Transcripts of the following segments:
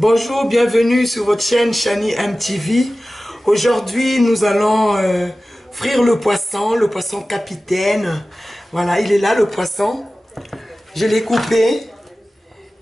Bonjour, bienvenue sur votre chaîne Shani MTV. Aujourd'hui, nous allons euh, frire le poisson, le poisson capitaine. Voilà, il est là le poisson. Je l'ai coupé.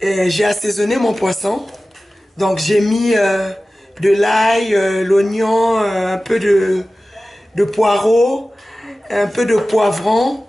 et J'ai assaisonné mon poisson. Donc j'ai mis euh, de l'ail, euh, l'oignon, un peu de, poireau, un peu de poivron,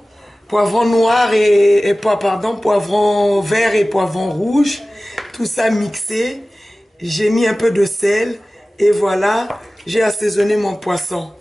poivron noir et, pardon, poivron vert et poivron rouge. Tout ça mixé. J'ai mis un peu de sel et voilà, j'ai assaisonné mon poisson.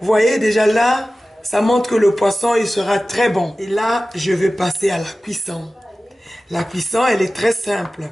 Vous voyez déjà là, ça montre que le poisson il sera très bon. Et là, je vais passer à la cuisson. La cuisson, elle est très simple.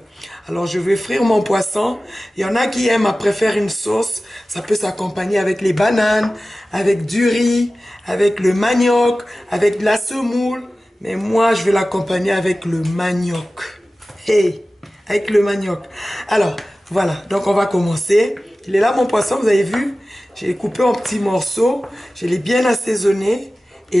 Alors, je vais frire mon poisson. Il y en a qui aiment après faire une sauce. Ça peut s'accompagner avec les bananes, avec du riz, avec le manioc, avec de la semoule. Mais moi, je vais l'accompagner avec le manioc. Hey, avec le manioc. Alors, voilà. Donc, on va commencer. Il est là, mon poisson, vous avez vu? Je l'ai coupé en petits morceaux. Je l'ai bien assaisonné. Et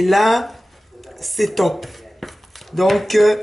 là, c'est top. Donc, euh,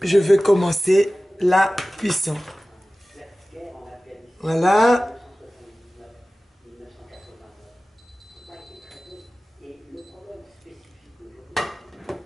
je vais commencer la cuisson. Voilà.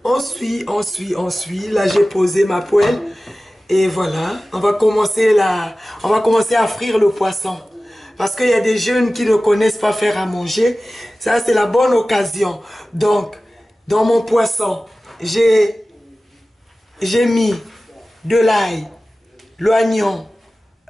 On suit, on suit, on suit. Là, j'ai posé ma poêle. Et voilà, on va commencer on va commencer à frire le poisson. Parce qu'il y a des jeunes qui ne connaissent pas faire à manger. Ça, c'est la bonne occasion. Donc, dans mon poisson, j'ai j'ai mis de l'ail, l'oignon,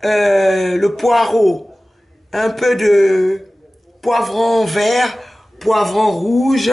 euh, le poireau, un peu de poivron vert, poivron rouge.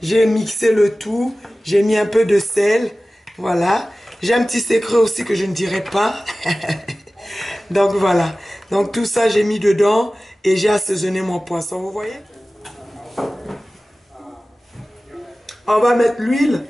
J'ai mixé le tout. J'ai mis un peu de sel. Voilà. J'ai un petit secret aussi que je ne dirai pas. Donc voilà. Donc tout ça, j'ai mis dedans et j'ai assaisonné mon poisson. Vous voyez? On va mettre l'huile.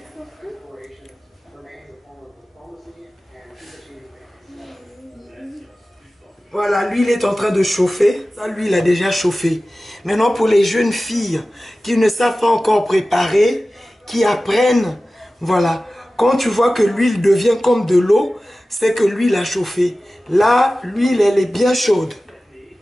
Voilà, l'huile est en train de chauffer. Ça, l'huile a déjà chauffé. Maintenant, pour les jeunes filles qui ne savent pas encore préparer, qui apprennent, voilà. Quand tu vois que l'huile devient comme de l'eau, c'est que l'huile a chauffé. Là, l'huile, elle est bien chaude.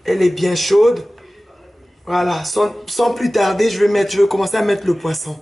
Elle est bien chaude. Voilà, sans, plus tarder, je vais, mettre, je vais commencer à mettre le poisson.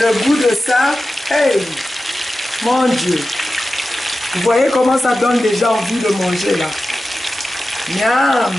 Le goût de ça, hey, mon Dieu. Vous voyez comment ça donne déjà envie de manger là. Miam.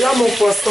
Là mon poisson.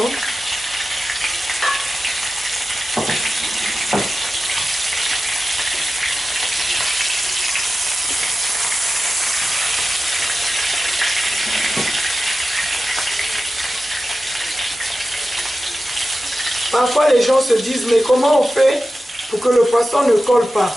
Parfois les gens se disent mais comment on fait pour que le poisson ne colle pas?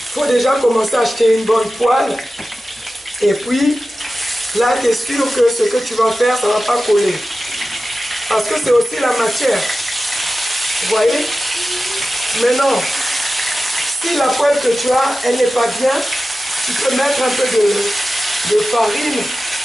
Il faut déjà commencer à acheter une bonne poêle et puis Là, tu es sûr que ce que tu vas faire, ça ne va pas coller. Parce que c'est aussi la matière. Vous voyez? Maintenant, si la poêle que tu as, elle n'est pas bien, tu peux mettre un peu de, de farine.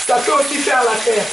Ça peut aussi faire l'affaire.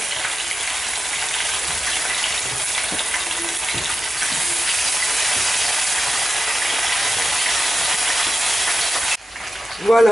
Voilà.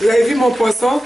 Vous avez vu mon poisson?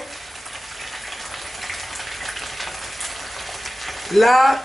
Là,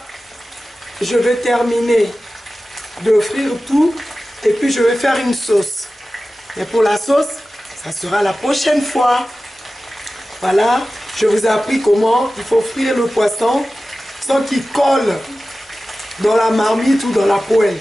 je vais terminer de frire tout et puis je vais faire une sauce. Et pour la sauce, ça sera la prochaine fois. Voilà, je vous ai appris comment il faut frire le poisson sans qu'il colle dans la marmite ou dans la poêle.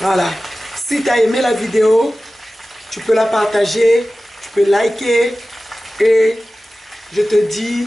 Voilà. Si tu as aimé la vidéo, tu peux la partager, tu peux liker et je te dis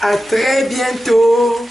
à très bientôt.